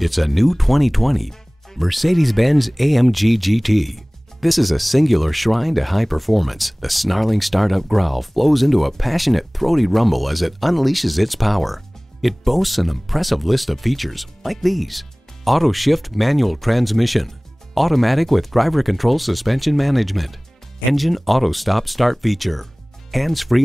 It's a new 2020 Mercedes-Benz AMG GT. This is a singular shrine to high performance. The snarling startup growl flows into a passionate, throaty rumble as it unleashes its power. It boasts an impressive list of features like these. Auto shift manual transmission, automatic with driver control suspension management, engine auto stop start feature, hands-free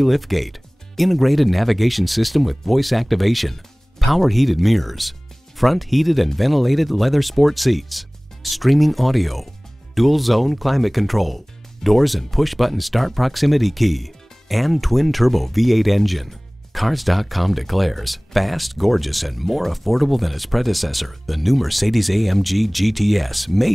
liftgate, integrated navigation system with voice activation, power heated mirrors, front heated and ventilated leather sport seats, streaming audio, dual zone climate control, doors and push button start proximity key, and twin turbo V8 engine. Cars.com declares fast, gorgeous, and more affordable than its predecessor, the new Mercedes AMG GTS may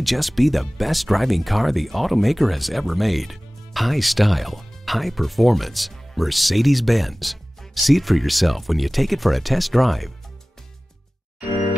just be the best driving car the automaker has ever made. High style, high performance, Mercedes Benz. See it for yourself when you take it for a test drive.